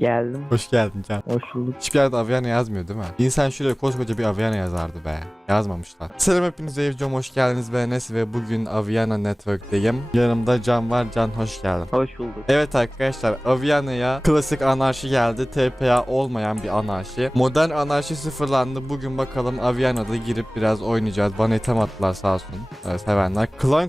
Geldim. Hoş geldin Can. Hoş bulduk. Hiçbir yerde Aviana yazmıyor değil mi? İnsan şuraya koskoca bir Aviana yazardı be. Yazmamışlar. Selam hepinize evcom hoş geldiniz ben Enes ve bugün Aviana Network'teyim. Yanımda Can var. Can hoş geldin. Hoş bulduk. Evet arkadaşlar Aviana'ya klasik anarşi geldi. TPA olmayan bir anarşi. Modern anarşi sıfırlandı. Bugün bakalım Aviana'da girip biraz oynayacağız. Bana item attılar sağ olsun. Evet, sevenler. Klan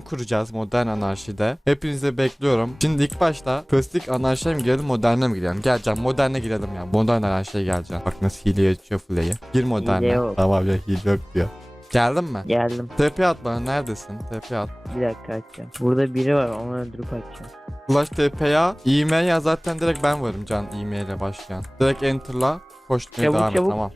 kuracağız modern anarşide. Hepinizi bekliyorum. Şimdi ilk başta klasik anarşiye mi girelim moderne mi girelim? Gel Can moderne girelim ya. Modern anarşiye geleceğim. Bak nasıl hile açıyor Fule'yi. Gir moderne. Hile yok. Tamam ya hile yok diyor. Geldin mi? Geldim. TP at bana neredesin? TP at. Bir dakika açacağım. Burada biri var onu öldürüp açacağım. Flash TP'ya ya zaten direkt ben varım can e-mail ile başlayan. Direkt enter'la koşmaya Çabuk devam et çabuk tamam.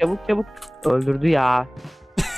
çabuk çabuk. Öldürdü ya.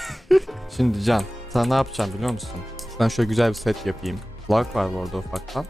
Şimdi can sana ne yapacağım biliyor musun? Sana şöyle güzel bir set yapayım. Lag var bu arada ufaktan.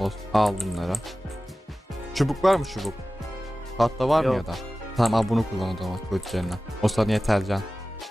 Olsun al bunları. Çubuk var mı çubuk? Hatta var mı Yok. ya da? Tamam al bunu kullan o zaman kılıç yerine. O sana yeter can.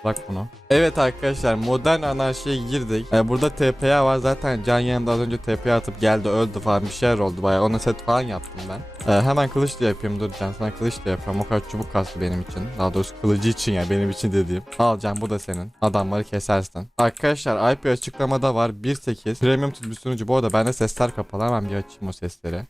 Bak bunu. Evet arkadaşlar modern anarşiye girdik. Ee, burada TPA var zaten Can yanımda az önce TPA atıp geldi öldü falan bir şeyler oldu bayağı ona set falan yaptım ben. Ee, hemen kılıç da yapayım dur Can sana kılıç da yapıyorum o kadar çubuk kastı benim için. Daha doğrusu kılıcı için ya benim için dediğim. Al Can bu da senin. Adamları kesersin. Arkadaşlar IP açıklamada var 1.8 premium bir sunucu bu arada bende sesler kapalı hemen bir açayım o sesleri.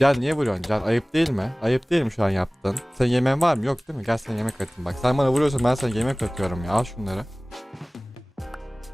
Can niye vuruyorsun Can? Ayıp değil mi? Ayıp değil mi şu an yaptın? Sen yemeğin var mı? Yok değil mi? Gel sen yemek atayım bak. Sen bana vuruyorsun ben sana yemek atıyorum ya. Al şunları.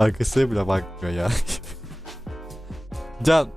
Arkasına bile bakmıyor ya. Can.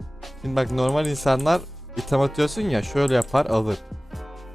Şimdi bak normal insanlar item atıyorsun ya şöyle yapar alır.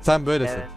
Sen böylesin. Evet.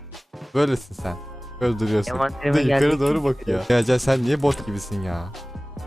Böylesin sen. Böyle duruyorsun. Bir de yukarı doğru bakıyor. Ya Can sen niye bot gibisin ya?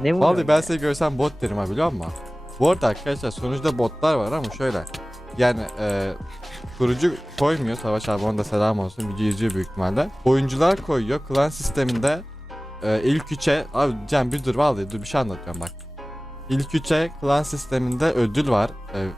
Ne? Vallahi ben ya? seni görsem bot derim ha biliyor musun? Bu arada arkadaşlar sonuçta botlar var ama şöyle. Yani e, kurucu koymuyor Savaş abi onda selam olsun video izliyor büyük ihtimalle. Oyuncular koyuyor klan sisteminde e, ilk üçe abi Cem bir dur vallahi dur bir şey anlatıyorum bak. İlk üçe klan sisteminde ödül var. E,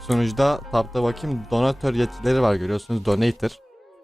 sunucuda tabda bakayım donatör yetkileri var görüyorsunuz donator.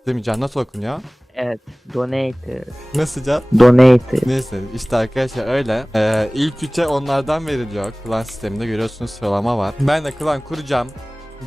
Değil mi Can nasıl okunuyor? Evet. Donator. Nasıl Can? Donator. Neyse işte arkadaşlar öyle. Ee, ilk üçe onlardan veriliyor. Klan sisteminde görüyorsunuz sıralama var. Ben de klan kuracağım.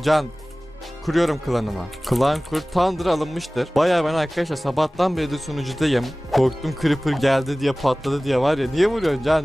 Can kuruyorum klanımı. Klan kur Thunder alınmıştır. Bayağı ben arkadaşlar sabahtan beri de sunucudayım. Korktum Creeper geldi diye patladı diye var ya. Niye vuruyorsun Can?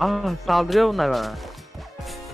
Aa saldırıyor bunlar bana.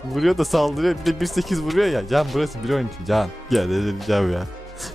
Vuruyor da saldırıyor. Bir de 1.8 vuruyor ya. Can burası 1.12 Can. Ya delireceğim ya.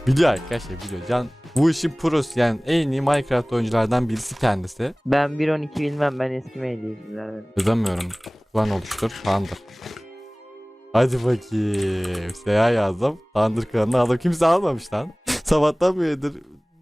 Biliyor arkadaşlar biliyor. Can bu işin prosu yani en iyi Minecraft oyunculardan birisi kendisi. Ben 1.12 bilmem ben eski medyacılarım. Yazamıyorum. Klan oluştur. Thunder. Hadi bakayım. Seha yazdım. Thunder klanını aldım. Kimse almamış lan. Sabahtan beridir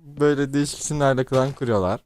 böyle değişik isimlerle klan kuruyorlar.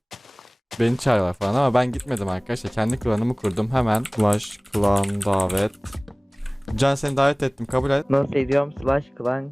Beni çağırıyorlar falan ama ben gitmedim arkadaşlar. Kendi klanımı kurdum. Hemen Flash klan davet. Can seni davet ettim. Kabul et. Nasıl ediyorum? Slash clan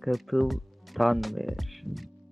katıl Tanver.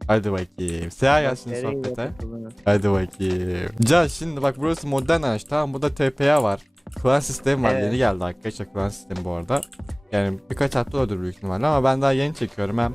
Hadi bakayım. Seha gelsin sohbete. Hadi bakayım. Can şimdi bak burası modern araç tamam burada TPA var. Klan sistemi var Evet. yeni geldi arkadaşlar klan sistemi bu arada. Yani birkaç hafta oldu büyük ihtimalle ama ben daha yeni çekiyorum hem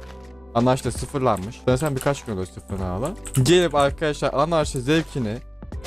Anarşi sıfırlanmış. Zaten birkaç gün oldu sıfırlanalı. Gelip arkadaşlar anarşi zevkini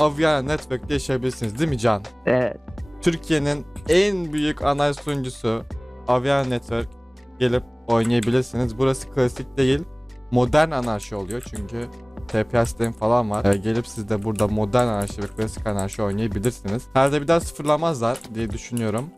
Aviana Network'te yaşayabilirsiniz değil mi Can? Evet. Türkiye'nin en büyük anarşi sunucusu Aviana Network gelip oynayabilirsiniz. Burası klasik değil, modern anarşi oluyor çünkü TPS sistemi falan var. Ee, gelip siz de burada modern anarşi ve klasik anarşi oynayabilirsiniz. Herhalde bir daha sıfırlamazlar diye düşünüyorum.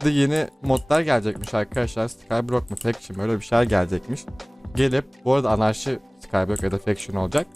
Bir de yeni modlar gelecekmiş arkadaşlar. Skyblock mu Faction öyle bir şeyler gelecekmiş. Gelip bu arada anarşi Skyblock ya da Faction olacak.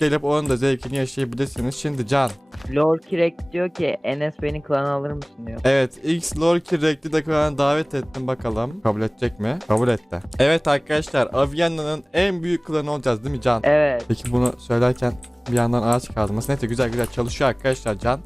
Gelip onun da zevkini yaşayabilirsiniz. Şimdi Can Lord Kirek diyor ki Enes beni klana alır mısın diyor. Evet X Lorki Rekli de kanalına davet ettim bakalım. Kabul edecek mi? Kabul etti. Evet arkadaşlar Avianna'nın en büyük klanı olacağız değil mi Can? Evet. Peki bunu söylerken bir yandan ağaç kazması. Neyse güzel güzel çalışıyor arkadaşlar Can.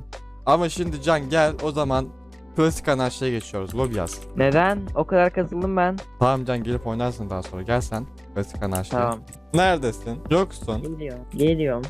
Ama şimdi Can gel o zaman klasik anarşiye geçiyoruz. Lobby yaz. Neden? O kadar kasıldım ben. Tamam Can gelip oynarsın daha sonra. Gel sen klasik anarşiye. Tamam. Neredesin? Yoksun. Geliyorum. Geliyorum.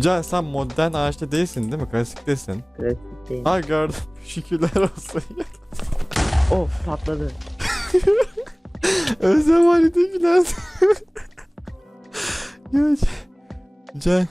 Can sen modern ağaçta değilsin değil mi? Klasiktesin. Klasikteyim. Ha gördüm. Şükürler olsun. Of patladı. Özlem halinde filan. ya Can.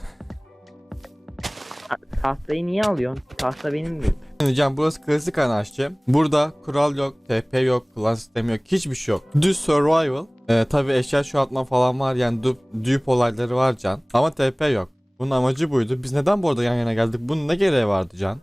Ta- Tahtayı niye alıyorsun? Tahta benim değil. Can burası klasik anarşi. Burada kural yok, TP yok, klan sistemi yok, hiçbir şey yok. Düz survival. Ee, tabi eşya şu atma falan var yani dup, dupe olayları var Can. Ama TP yok. Bunun amacı buydu. Biz neden bu arada yan yana geldik? Bunun ne gereği vardı Can?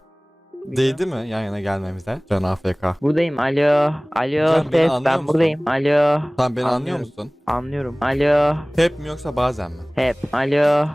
Değdi mi yan yana gelmemize? Can AFK. Buradayım. Alo. Alo. Can, beni anlıyor Ben musun? buradayım. Alo. Tamam beni anlıyor Anlıyorum. musun? Anlıyorum. Alo. Hep mi yoksa bazen mi? Hep. Alo.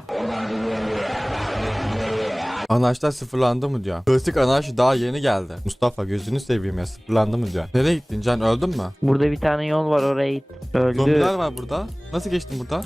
Anarşiler sıfırlandı mı diyor. Klasik anarşi daha yeni geldi. Mustafa gözünü seveyim ya sıfırlandı mı diyor. Nereye gittin Can öldün mü? Burada bir tane yol var oraya git. Öldü. Zombiler var burada. Nasıl geçtin buradan?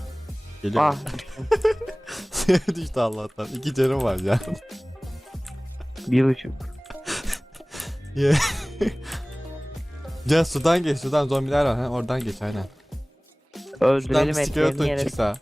Geliyor. Ah. düştü Allah'tan. İki canım var ya. Bir buçuk. Can sudan geç sudan zombiler var. Ha, oradan geç aynen. Şuradan bir Öldürelim etlerini skeleton yeriz. çıksa.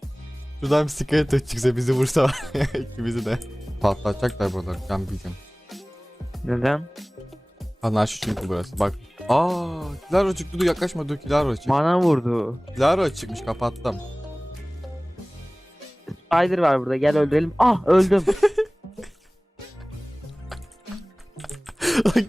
Şuradan bir skeleton çıksa bizi vursa ya, ikimizi de. Patlatacaklar buraları can bir gün. Neden? Anarşi çünkü burası bak. Aa, Kilaro çıktı dur yaklaşma dur Kilaro çık. Bana vurdu. Kilaro çıkmış kapattım. Spider var burada gel öldürelim. Ah öldüm.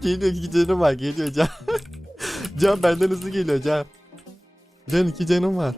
geliyor iki canım var geliyor can. can benden hızlı geliyor can. Can iki canım var.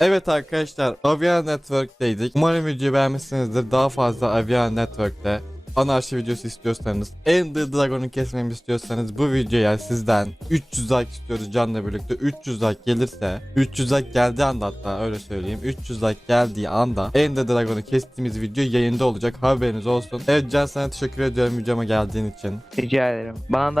Evet arkadaşlar Avian Network'teydik. Umarım videoyu beğenmişsinizdir. Daha fazla Avian Network'te anarşi videosu istiyorsanız Ender Dragon'u kesmemi istiyorsanız bu videoya sizden 300 like istiyoruz Can'la birlikte 300 like gelirse 300 like geldiği anda hatta öyle söyleyeyim 300 like geldiği anda Ender Dragon'u kestiğimiz video yayında olacak haberiniz olsun. Evet Can sana teşekkür ediyorum videoma geldiğin için. Rica ederim. Bana da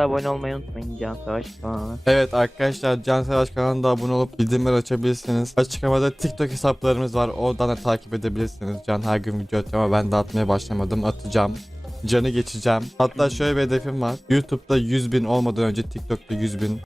abone olmayı unutmayın Can Savaş kanalına. Evet arkadaşlar Can Savaş kanalına da abone olup bildirimleri açabilirsiniz. Açıklamada TikTok hesaplarımız var. Oradan da takip edebilirsiniz. Can her gün video atıyor ama ben de atmaya başlamadım. Atacağım. Can'ı geçeceğim. Hatta şöyle bir hedefim var. YouTube'da 100 bin olmadan önce TikTok'ta 100 bin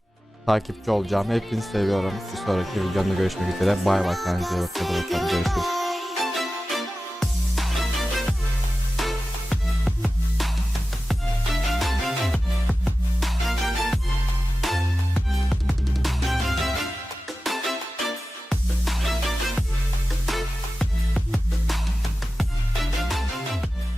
takipçi olacağım. Hepinizi seviyorum. Bir sonraki videomda görüşmek üzere. Bay bay. Kendinize iyi bakın. Görüşürüz.